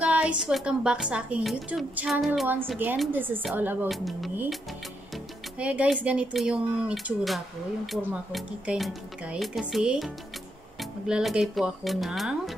guys! Welcome back sa aking YouTube channel once again. This is all about me. Kaya guys, ganito yung itsura ko, yung forma ko, kikay na kikay. Kasi, maglalagay po ako ng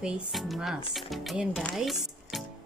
face mask. Ayan guys.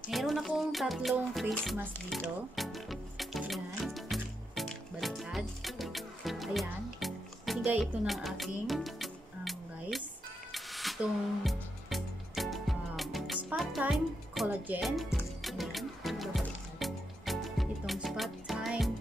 Meron akong tatlong face mask dito. Ayan. Baliktad. Ayan. Higay ito ng aking um, guys. Itong Collagen. Ayan. Itong Spot Time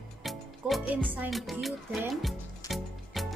Coenzyme Q10.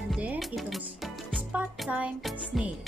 And then, itong Spot Time Snail.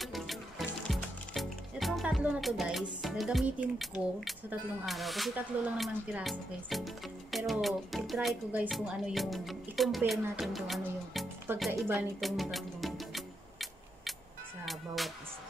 Itong tatlo na to guys, gagamitin ko sa tatlong araw. Kasi tatlo lang naman piraso guys. Pero, i-try ko guys kung ano yung, i-compare natin kung ano yung pagkaiba nitong tatlong ito sa bawat isa.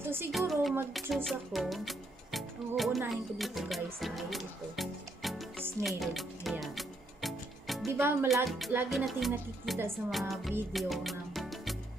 So, siguro, mag-choose ako. Ang uunahin ko dito, guys, ay ito. Snail. Ayan. Di ba, lagi nating nakikita sa mga video na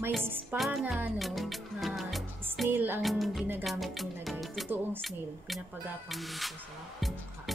may spa na, ano, na snail ang ginagamit nila, guys. Totoong snail. Pinapagapang dito sa mukha.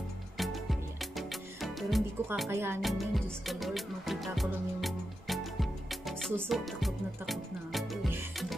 Ayan. Pero hindi ko kakayanin yun. Diyos ko, Lord. Makita ko lang yung suso. Takot na takot na ako.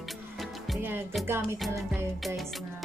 Kaya gagamit na lang tayo guys na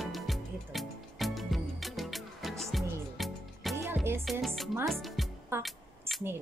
Essence Mask Pack Snail.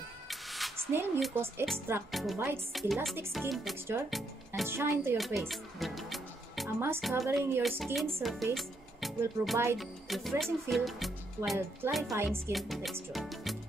Snail mucus extract provides elastic skin texture and shine to your face. A mask covering your skin surface will provide refreshing feel while clarifying skin texture.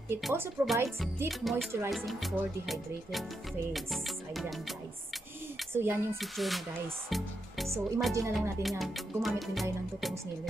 It also provides deep moisturizing for dehydrated face. Ayan guys. So yan yung feature na guys. So, imagine na lang natin na gumamit din tayo ng totoong snail.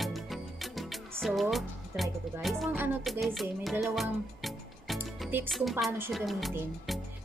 So, try ko to guys. Ang ano to guys eh, may dalawang tips kung paano siya gamitin.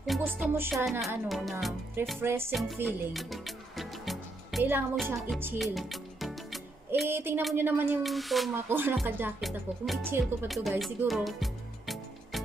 Kung gusto mo siya na ano, na refreshing feeling, kailangan mo siyang i-chill. Eh, tingnan mo nyo naman yung forma ko, naka-jacket ako. Kung i-chill ko pa to guys, siguro,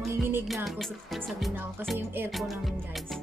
manginginig na ako sa, sa ginaw. Kasi yung aircon namin guys,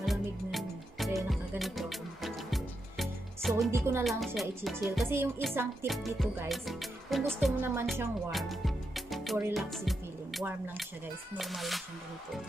malamig na yun. Kaya nakaganito ako. So, hindi ko na lang siya i-chill. Kasi yung isang tip dito, guys, kung gusto mo naman siyang warm, for relaxing feeling, warm lang siya, guys. Normal lang siyang gamitin.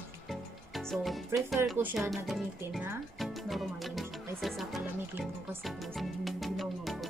So, prefer ko siya na gamitin na normal lang siya. Kaysa sa palamigin ko kasi guys, ginong ko ko.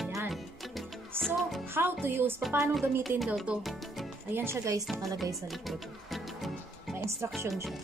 Ayan. So, how to use? Paano gamitin daw to? Ayan siya, guys, nakalagay sa likod. May instruction siya.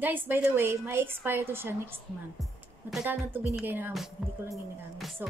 Guys, by the way, may expire to siya next month. Matagal na to binigay ng amo Hindi ko lang ginagamit. So,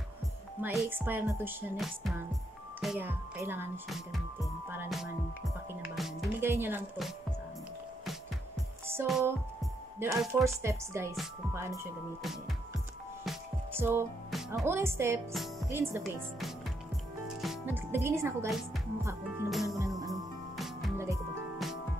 ma-expire na to siya next month. Kaya, kailangan na siyang gamitin para naman mapakinabangan. Binigay niya lang to sa amin. So, there are four steps guys kung paano siya gamitin. Ayan. So, ang unang steps, cleanse the face. Nag naglinis na ako guys. Ang mukha ko. Kinabunan ko na nung ano. Ang lagay ko ba?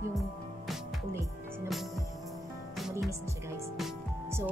Yung uli. Sinabunan ko na siya. Malinis na siya guys. So,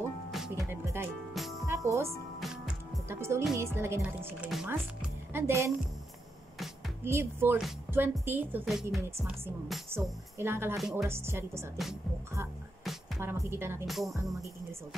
bigyan tayo maglagay. Tapos, tapos daw linis, lalagyan na natin siya yung mask. And then, leave for 20 to 30 minutes maximum. So, kailangan kalahating oras siya dito sa ating mukha para makikita natin kung ano magiging result.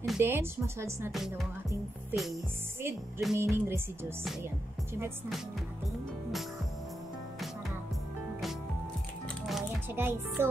And then, massage natin daw ang ating face with remaining residues. Ayan. Massage natin ang ating mukha. Para maganda. Oh, ayan siya guys. So,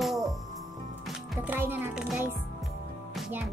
try na natin guys. Yan.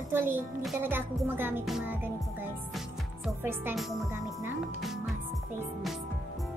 Actually, hindi talaga ako gumagamit ng mga ganito guys. So, first time ko magamit ng mask, face mask.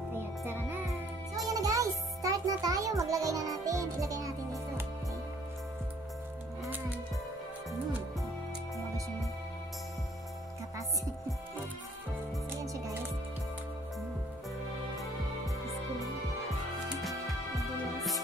Kaya, tara na! So, yan na guys! Start na tayo! Maglagay na natin. Ilagay natin dito. Okay. Ayan. Hmm. Lumabas yung katas. so, yan siya guys. Hmm. Mas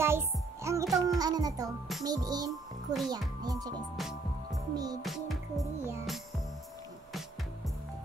guys, ang itong ano na to, made in Korea. Ayan siya guys. Made in Korea.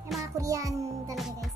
Yung mga Korean talaga guys,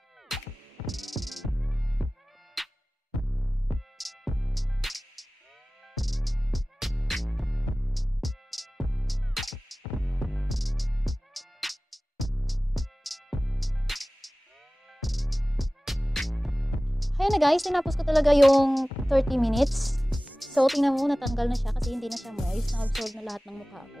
Ayan na guys, tinapos ko talaga yung 30 minutes. So, tingnan mo, natanggal na siya kasi hindi na siya moist. Na-absorb na lahat ng mukha ko.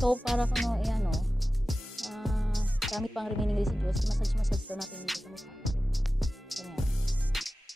So, para kung ano, eh, ano, ah, gamit pang remaining residues, massage-massage daw natin dito sa mukha. Ganyan.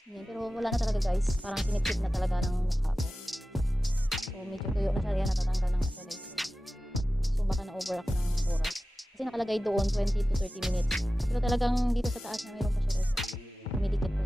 Ganyan. Pero wala na talaga guys. Parang sinipsip na talaga ng mukha ko. So, medyo tuyo na siya. Yan, natatanggal ng guys. So, baka na-over ako ng oras. Kasi nakalagay doon 20 to 30 minutes. Pero talagang dito sa taas na mayroon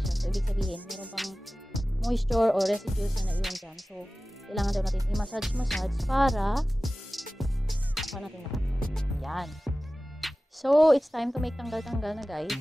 siya pa. So, ibig sabihin, mayroon pang moisture or residues na naiwan dyan. So, kailangan daw natin i-massage-massage para mukha natin na. Yan. So, it's time to make tanggal-tanggal na guys.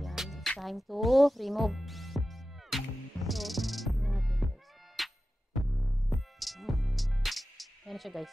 Yan. It's time to remove. So, natin guys. Hmm. Yan siya guys.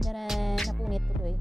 Tara, napunit tuloy.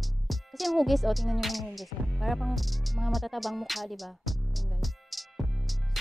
Kasi yung hugis, oh, tingnan nyo yung hugis niya. Para pang mga matatabang mukha, di ba? Yan guys.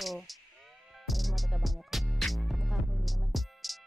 So, para sa matatabang mukha. Mukha ko hindi naman.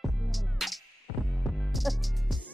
Hindi naman. ayun.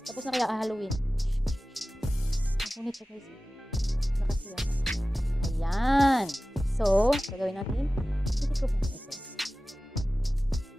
Tapos na kaya ah, Halloween. Napunit siya guys. Nakasiya ka. Ayan. So, gagawin natin. Titik ko po ito.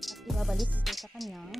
At ibabalik ito sa kanyang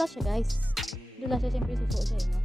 madulas siya guys. Madulas siya, siyempre suso siya eh, no?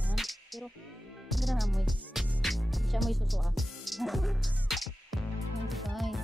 Yan. Pero, ang ganda ng amoy. Hindi siya amoy suso ah. Siya guys.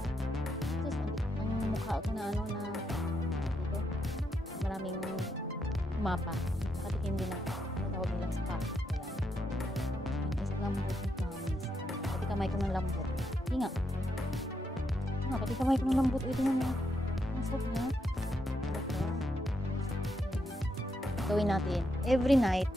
Tapos, ang, mukha ko na ano na dito. Maraming mapa. Nakatikim din ng ano tawag nilang spa. Guys, lambot ng promise. Pati kamay ko ng lambot. Hindi nga. Pati kamay ko ng lambot. Ito nga. Ang sarap niya. Gawin natin. Every night,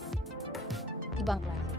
ibang klase.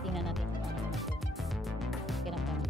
Titingnan natin kung ano naman itong pakiramdam.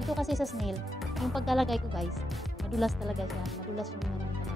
Dito kasi sa snail, yung pagkalagay ko guys, madulas talaga siya. Madulas yung naman pa.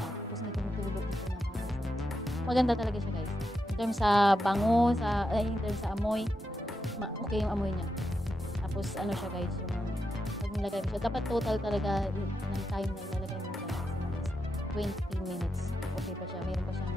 Tapos may tumutulog dito na Maganda talaga siya guys. In terms sa bango, sa, ay, in terms sa amoy, okay yung amoy niya. Tapos ano siya guys, yung pag nilagay mo siya, dapat total talaga ng time na ilalagay mo is 20 minutes. Okay pa siya, mayroon pa siyang.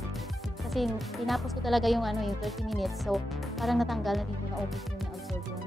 Kasi tinapos ko talaga yung ano yung 30 minutes. So, parang natanggal na dito, naubos yung na-absorb yung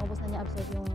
naubos na niya absorb yung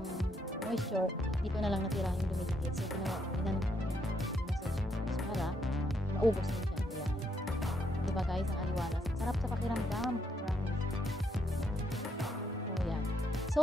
moisture. Dito na lang natira yung dumidikit. So, ginawa ko, inan para maubos din siya. Ayan. Di ba guys, ang aliwalas. Sarap sa pakiramdam. So, yan. So,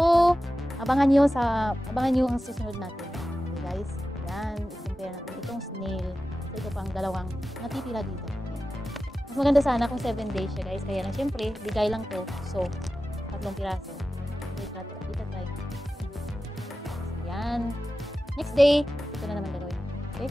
abangan nyo sa abangan nyo ang susunod natin. Okay guys? Yan, i-compare natin itong snail sa ito pang dalawang natitira dito. Mas maganda sana kung 7 days siya guys. Kaya lang syempre, bigay lang to. So, tatlong piraso. Wait, ita try. So, yan. Next day, ito na naman gagawin. Okay?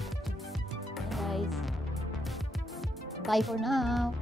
Yan guys. Bye for now.